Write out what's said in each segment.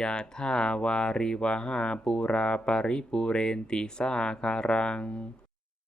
ยะถาวาริวหาปุราปริปุเรนติสาคารัง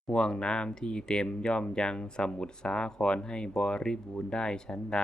ห่วงน้ำที่เต็มย่อมยังสมุทรสาครให้บริบูรณ์ได้ชั้นใด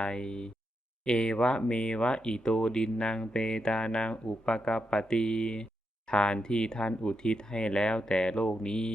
เอวะเมวะอิโตดินนางเปตานังอุปกปปติทานที่ท่านอุทิศให้แล้วแต่โลกนี้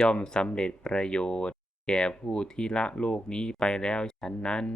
ย่อมสำเร็จประโยชน์ แก่ผู้ที่ละโลกนี้ไปแล้วฉันนั้น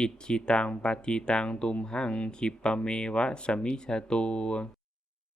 อิทธิตังปฏิตังตุมหังคิปะเมวะสมิชตู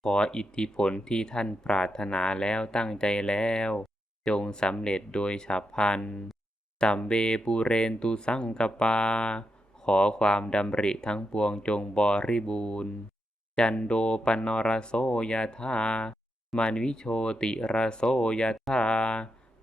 ขออิทธิผลที่ท่านปรารถนาแล้วตั้งใจแล้ว จงสำเร็จโดยฉับพลันสัมเบปุเรนตุสังกปา ขอความดำริทั้งปวงจงบริบูรณ์จันโดปนรโสยธามานวิโชติรโสยธา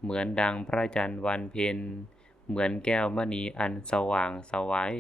เหมือนดังพระจันทร์วันเพ็ญ เหมือนแก้วมณีอันสว่างสวัย